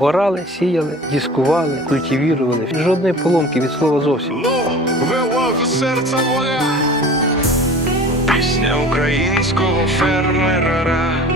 Орали, сіяли, дискували, культивірували. Жодної поломки від слова зовсім. Ну, вилов серця воля. Пісня українського фермера.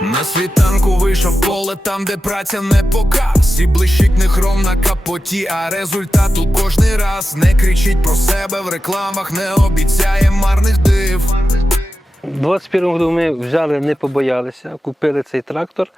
На світанку вийшов поле там, де праця не показ І блищить не хром на капоті, а результат у кожний раз Не кричить про себе в рекламах, не обіцяє 21 году ми взяли, не побоялися, купили цей трактор.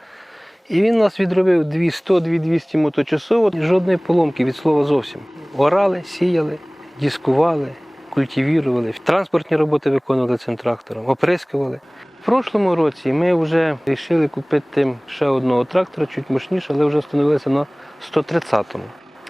І він нас відробив 200-200 моточасово, жодної поломки від слова зовсім. Орали, сіяли, дискували, культивірували. Транспортні роботи виконували цим трактором, оприскували. В прошлому році ми вже вирішили купити ще одного трактора, чуть мощніше, але вже встановилися на 130-му.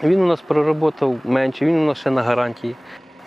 Він у нас проработав менше, він у нас ще на гарантії.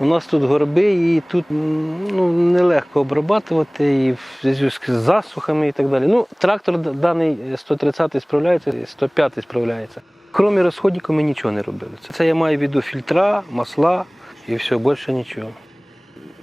У нас тут горби, і тут ну, нелегко обрабатувати, і в зв'язку з засухами і так далі. Ну, трактор даний 130 справляється, 105 справляється. Крім розходнику ми нічого не робили. Це, це я маю в виду фільтра, масла і все, більше нічого.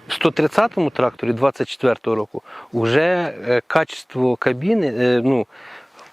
В 130-му тракторі 24-го року вже е, качество кабіни, е, ну,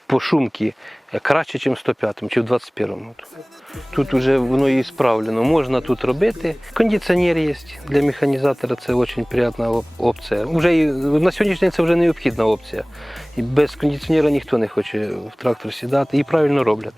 по шумці краще, ніж в 105-му чи в 21-му. Тут вже воно і справлено. Можна тут робити. Кондиціонер є для механізатора, це дуже приємна опція. Уже і, на сьогоднішній день це вже необхідна опція. І без кондиціонера ніхто не хоче в трактор сідати і правильно роблять.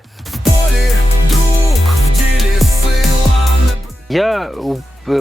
Я у-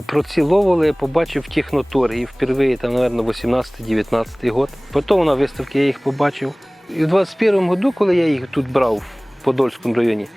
про ці ловоли побачив в техноторгі впервые, там, наверное, 18-19 год. Потім на виставці я їх побачив. І в 21-му году, коли я їх тут брав в Подольському районі,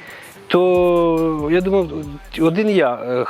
то я думав, один я е,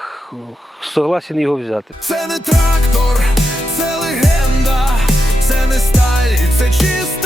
согласен його взяти. Це не трактор, це легенда, це не сталь, це чисте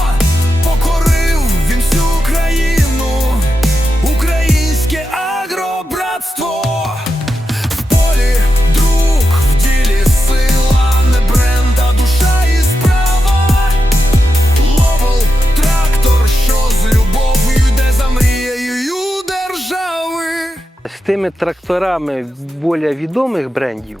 тими тракторами більш відомих брендів,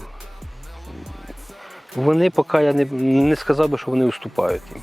вони поки я не, не сказав би, що вони уступають їм.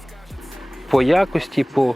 По якості, по...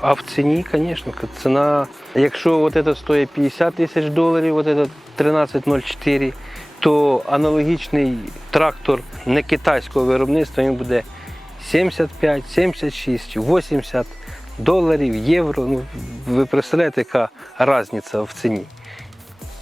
а в ціні, звісно, ціна. Якщо от це стоїть 50 тисяч доларів, от це 1304, то аналогічний трактор не китайського виробництва він буде 75, 76, 80 доларів, євро. Ну, ви представляєте, яка різниця в ціні.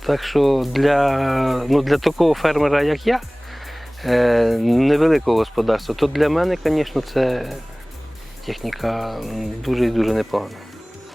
Так що для, ну, для такого фермера, як я, е, невеликого господарства, то для мене, звісно, це техніка дуже і дуже непогана.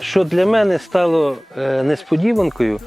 Що для мене стало е, несподіванкою,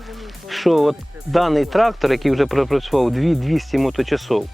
що от даний трактор, який вже пропрацював 200 моточасов,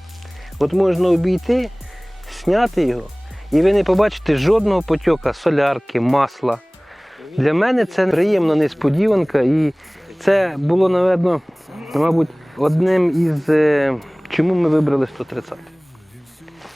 от можна обійти, зняти його, і ви не побачите жодного потьока солярки, масла. Для мене це приємна несподіванка, і це було, напевно, мабуть, одним із е, чому ми вибрали 130.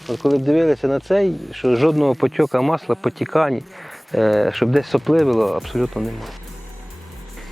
От коли дивилися на цей, що жодного потьока масла, потікань, е, щоб десь сопливило, абсолютно немає.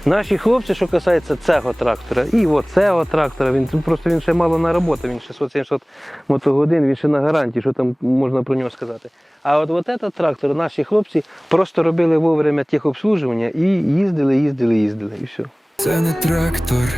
Наші хлопці, що касається цього трактора, і оцього трактора, він просто він ще мало наработав, він 600-700 мотогодин, він ще на гарантії, що там можна про нього сказати. А от, этот трактор наші хлопці просто робили вовремя тих техобслужування і їздили, їздили, їздили, і все. Це не трактор,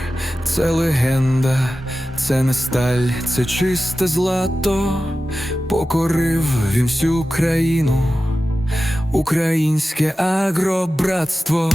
це легенда, це не сталь, це чисте злато. Покорив він всю країну, українське агробратство.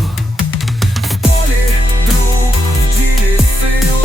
В полі друг в ділі сила.